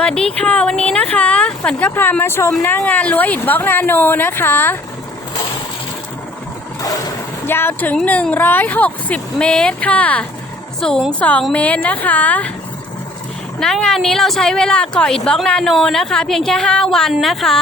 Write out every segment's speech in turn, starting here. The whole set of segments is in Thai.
สวัสดีค่ะวันนี้นะคะฝันก็พามาชมหน้างานรั้วอิฐบล็อกนาโนนะคะ ยาวถึง 160 เมตรค่ะ สูง 2 เมตรนะคะหน้างานนี้เราใช้เวลาก่ออิฐบล็อกนาโนนะคะ เพียงแค่ 5 วันนะคะ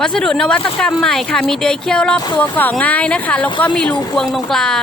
วัสดุนวัตกรรมใหม่ค่ะ มีเดือยเขี้ยวรอบตัวก่อง่ายนะคะ แล้วก็มีรูกวงตรงกลาง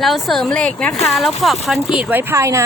เราเสริมเหล็กนะคะ แล้วกรอคอนกรีตไว้ภายใน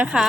นะคะ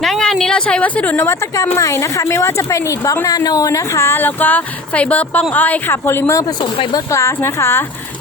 หน้างานนี้เราใช้วัสดุนวัตกรรมใหม่นะคะ ไม่ว่าจะเป็นอิฐบล็อกนาโนนะคะ แล้วก็ไฟเบอร์ป้องอ้อยค่ะโพลิเมอร์ผสมไฟเบอร์กลาสนะคะ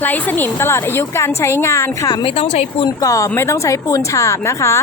ไร้สนิมตลอดอายุการใช้งานค่ะ ไม่ต้องใช้ปูนก่อไม่ต้องใช้ปูนฉาบนะคะ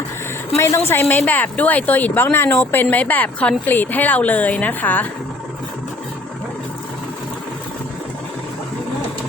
ไม่ต้องใช้ไม้แบบด้วยตัวอิฐบล็อกนาโน เป็นไม้แบบคอนกรีตให้เราเลยนะคะ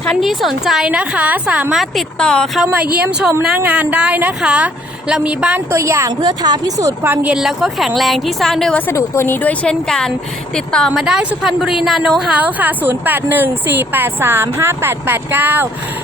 ท่านที่สนใจนะคะสามารถติดต่อเข้ามาเยี่ยมชมหน้างานได้นะคะ เรามีบ้านตัวอย่างเพื่อท้าพิสูจน์ความเย็นแล้วก็แข็งแรงที่สร้างด้วยวัสดุตัวนี้ด้วยเช่นกัน ติดต่อมาได้สุพรรณบุรีนาโนเฮาส์ค่ะ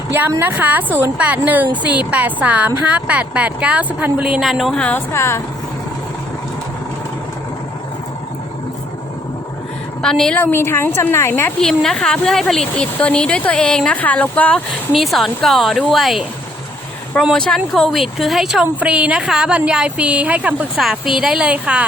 0814835889 ย้ำนะคะ 0814835889 สุพรรณบุรีนาโนเฮาส์ค่ะ ตอนนี้เรามีทั้งจำหน่ายแม่พิมพ์นะคะ เพื่อให้ผลิตอิฐตัวนี้ด้วยตัวเองนะคะ แล้วก็มีสอนก่อด้วย โปรโมชั่นโควิด คือให้ชมฟรีนะคะ บรรยายฟรีให้คำปรึกษาฟรีได้เลยค่ะ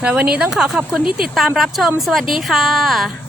และวันนี้ต้องขอขอบคุณที่ติดตามรับชม สวัสดีค่ะ